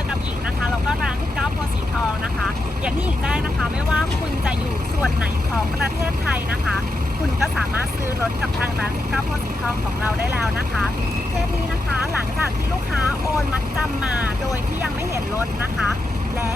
อกับหญิงนะคะแล้วก็ร้านที่เก้าโพสีทองนะคะ อย่างที่หญิงแจ้นะคะ ไม่ว่าคุณจะอยู่ส่วนไหนของประเทศไทยนะคะ คุณก็สามารถซื้อรถกับทางร้านที่เก้าโพสีทองของเราได้แล้วนะคะเคสนี้นะคะหลังจากที่ลูกค้าโอนมัดจำมาโดยที่ยังไม่เห็นรถนะคะ และ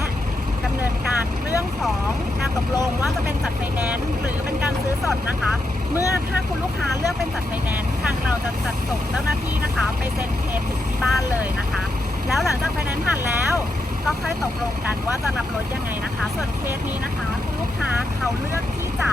ดำเนินการเรื่องของการตกลงว่าจะเป็นจัดไฟแนนซ์หรือเป็นการซื้อสดนะคะ เมื่อถ้าคุณ ถยังไงนะคะ ส่วนเคสนี้นะคะคุณลูกค้าเขาเลือกที่จะ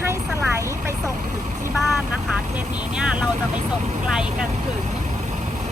ให้สไลด์ไปส่งถึงที่บ้านนะคะเคสนี้เนี่ยเราจะไปส่งไกลกันถึง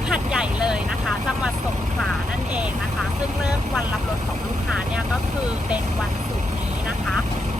หัดใหญ่เลยนะคะ จังหวัดสงขลานั่นเองนะคะ ซึ่งเริ่มวันรับรถของลูกค้าเนี่ยก็คือเป็นวันศุกร์นี้นะคะ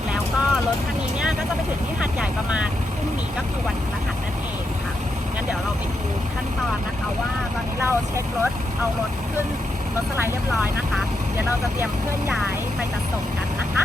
แล้วก็รถคันนี้เนี่ยก็จะไปถึงที่หัดใหญ่ประมาณพรุ่งนี้ก็คือวันพฤหัสนั่นเองค่ะงั้นเดี๋ยวเราไปดูขั้นตอนนะคะ ว่าตอนนี้เราเช็ครถเอารถขึ้นรถสไลด์เรียบร้อยนะคะ เดี๋ยวเราจะเตรียมเคลื่อนย้ายไปจัดส่งกันนะคะ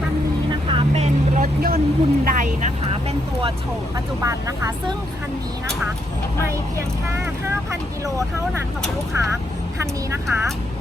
คันนี้นะคะเป็นร ถยนต์ฮุนไดนะคะ เป็นตัวโฉมปัจจุบันนะคะ ซึ่งคันนี้นะคะไม่เพียงแค่ 5,000 กิโลเท่านั้นค่ะคุณลูกค้า คันนี้นะคะ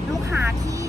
ลูกค้าที่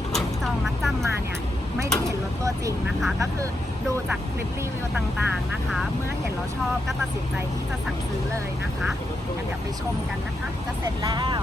จองมัดจำมาเนี่ย ไม่ได้เห็นรถตัวจริงนะคะ ก็คือดูจากคลิปรีวิวต่างๆนะคะ เมื่อเห็นเราชอบก็ตัดสินใจที่จะสั่งซื้อเลยนะคะงั้นเดี๋ยวไปชมกันนะคะ จะเสร็จแล้ว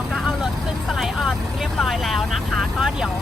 ราก็เอารถขึ้นสไลด์ออนเรียบร้อยแล้วนะคะ ก็เดี๋ยว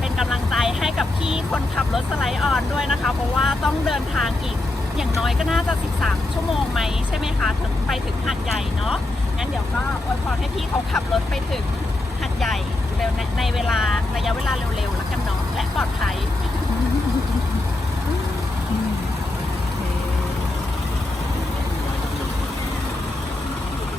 เป็นกำลังใจให้กับพี่คนขับรถสไลด์ออนด้วยนะคะ เพราะว่าต้องเดินทางอีกอย่างน้อยก็น่าจะ 13 ชั่วโมงไหมใช่ไหมคะ ถึงไปถึงหัดใหญ่เนาะงั้นเดี๋ยวก็อวยพรให้พี่เขาขับรถไปถึงหัดใหญ่ในเวลาระยะเวลาเร็วๆแล้วกันเนาะและ